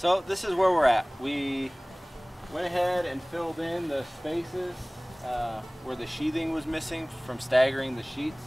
So this is where we're at. We went ahead and filled in the spaces uh, where the sheathing was missing from staggering the sheets.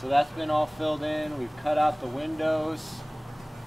So that's been all filled in. We've cut out the windows.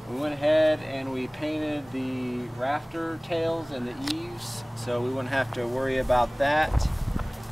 We went ahead and we painted the rafter tails and the eaves so we wouldn't have to worry about that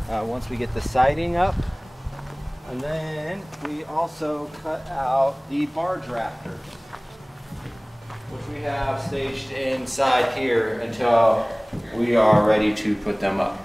uh, once we get the siding up. And then we also cut out the barge rafters have staged inside here until we are ready to put them up.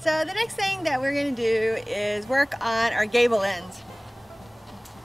So the next thing that we're going to do is work on our gable ends.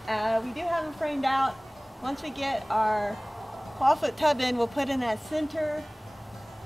Uh, we do have them framed out. Once we get our 12 foot tub in, we'll put in that center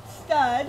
stud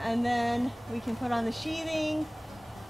and then we can put on the sheathing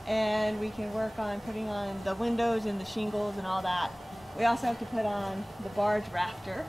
and we can work on putting on the windows and the shingles and all that. We also have to put on the barge rafter.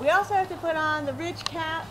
We also have to put on the ridge cap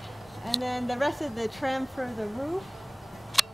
and then the rest of the trim for the roof.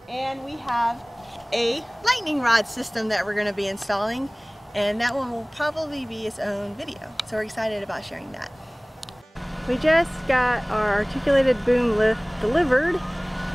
And we have a lightning rod system that we're going to be installing and that one will probably be its own video. So we're excited about sharing that. We just got our articulated boom lift delivered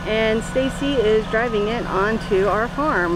and Stacy is driving it onto our farm.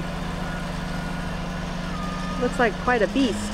Looks like quite a beast.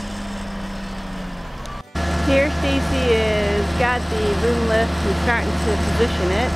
Here Stacy is got the boom lift and starting to position it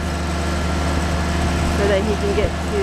so that he can get to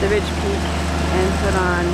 the ridge peak and put on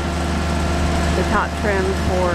the top trim for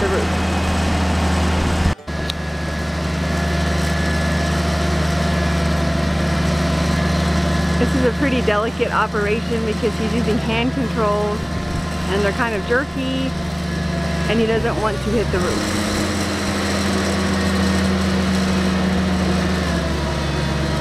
the roof. This is a pretty delicate operation because he's using hand controls and they're kind of jerky and he doesn't want to hit the roof.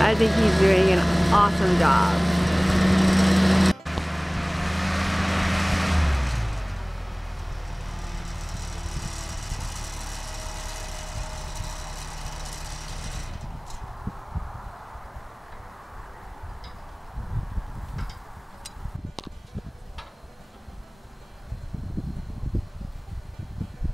I think he's doing an awesome job.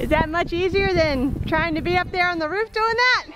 Is that much easier than trying to be up there on the roof doing that?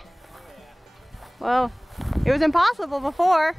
Well, it was impossible before.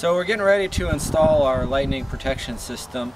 So we're getting ready to install our lightning protection system.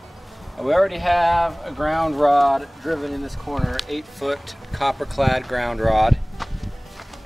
Uh, We already have a ground rod driven in this corner, 8 foot copper clad ground rod.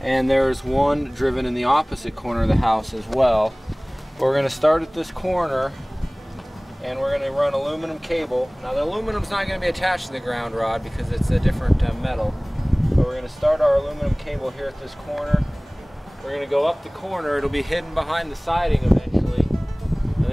And there's one driven in the opposite corner of the house as well. We're going to start at this corner and we're going to run aluminum cable. Now the aluminum's not going to be attached to the ground rod because it's a different uh, metal. But we're going to start our aluminum cable here at this corner. We're going to go up the corner. It'll be hidden behind the siding eventually.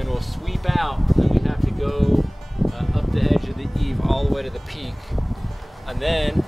And we'll sweep out. And we have to go uh, up the edge of the eave all the way to the peak. And then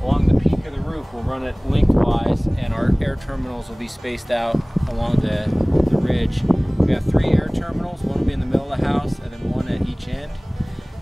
along the peak of the roof, we'll run it lengthwise and our air terminals will be spaced out along the, the ridge. We have three air terminals. One will be in the middle of the house and then one at each end.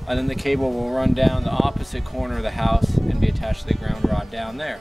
And then the cable will run down the opposite corner of the house and be attached to the ground rod down there.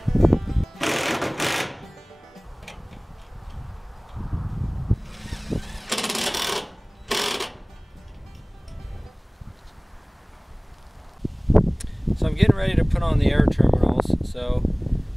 Ready to put on the air terminals. So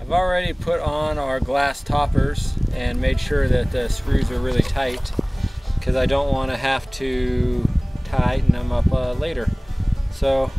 I've already put on our glass toppers and made sure that the screws are really tight because I don't want to have to tighten them up uh, later. So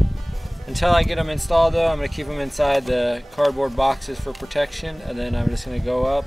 until I get them installed though, I'm going to keep them inside the cardboard boxes for protection and then I'm just going to go up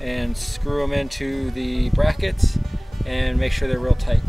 and screw them into the brackets and make sure they're real tight.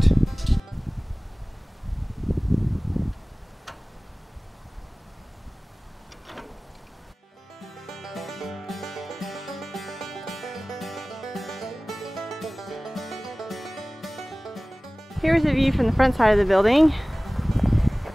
From the front side of the building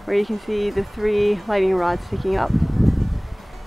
where you can see the three lighting rods sticking up.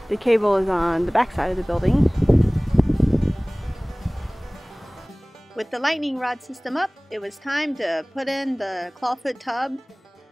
The cable is on the back side of the building. With the lightning rod system up, it was time to put in the clawfoot tub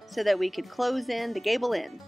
so that we could close in the gable end.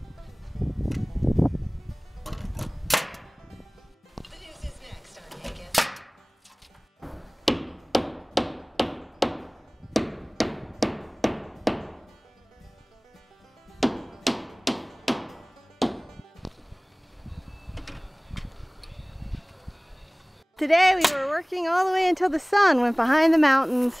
Today we were working all the way until the sun went behind the mountains.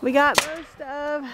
We got most of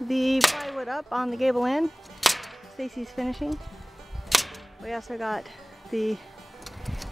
the plywood up on the gable end. Stacy's finishing. We also got the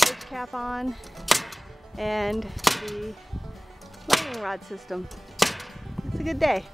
ridge cap on and the lightning rod system. It's a good day.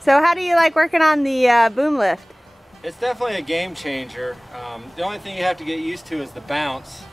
So how do you like working on the uh, boom lift? It's definitely a game changer. Um, the only thing you have to get used to is the bounce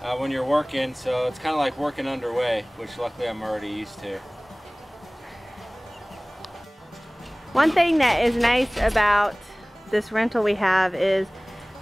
uh, when you're working, so it's kind of like working underway, which luckily I'm already used to. One thing that is nice about this rental we have is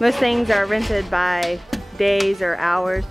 most things are rented by days or hours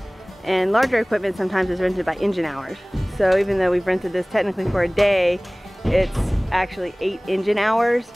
and larger equipment sometimes is rented by engine hours. So even though we've rented this technically for a day, it's actually eight engine hours.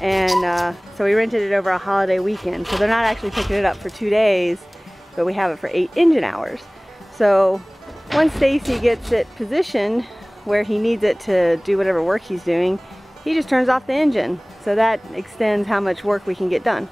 And uh, so we rented it over a holiday weekend. So they're not actually picking it up for two days, but we have it for eight engine hours. So once Stacy gets it positioned where he needs it to do whatever work he's doing, he just turns off the engine. So that extends how much work we can get done.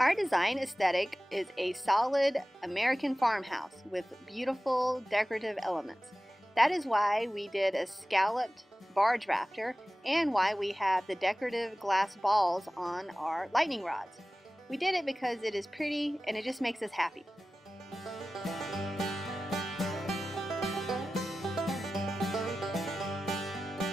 Our design aesthetic is a solid American farmhouse with beautiful decorative elements. That is why we did a scalloped barge rafter and why we have the decorative glass balls on our lightning rods. We did it because it is pretty and it just makes us happy.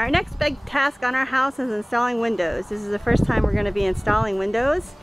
Our next big task on our house is installing windows. This is the first time we're going to be installing windows.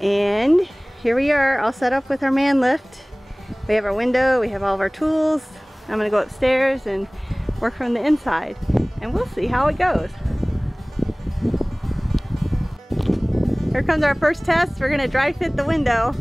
And here we are all set up with our man lift. We have our window, we have all of our tools. I'm going to go upstairs and work from the inside. And we'll see how it goes. Here comes our first test. We're going to dry fit the window.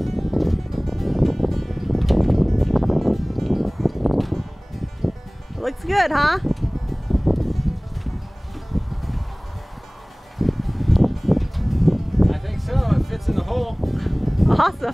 Looks good, huh? Awesome.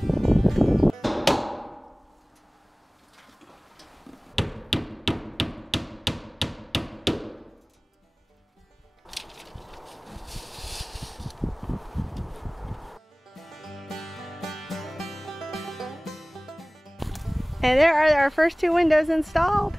And there are our first two windows installed.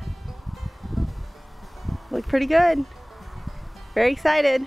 Look pretty good. Very excited.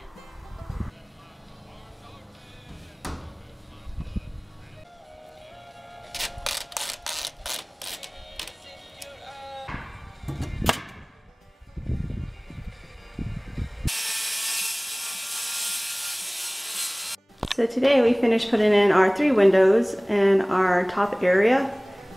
So today we finished putting in our three windows and our top area,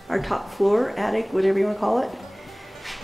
our top floor, attic, whatever you want to call it.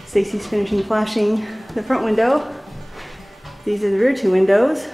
Stacy's finishing flashing the front window. These are the rear two windows.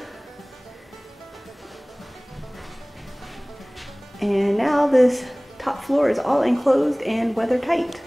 And now this top floor is all enclosed and weather tight.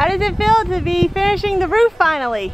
How does it feel to be finishing the roof finally?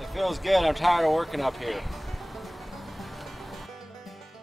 It feels good. I'm tired of working up here.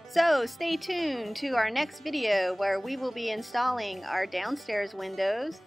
So stay tuned to our next video where we will be installing our downstairs windows,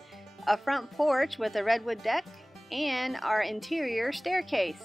a front porch with a redwood deck, and our interior staircase.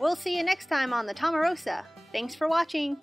We'll see you next time on the Tomarosa. Thanks for watching.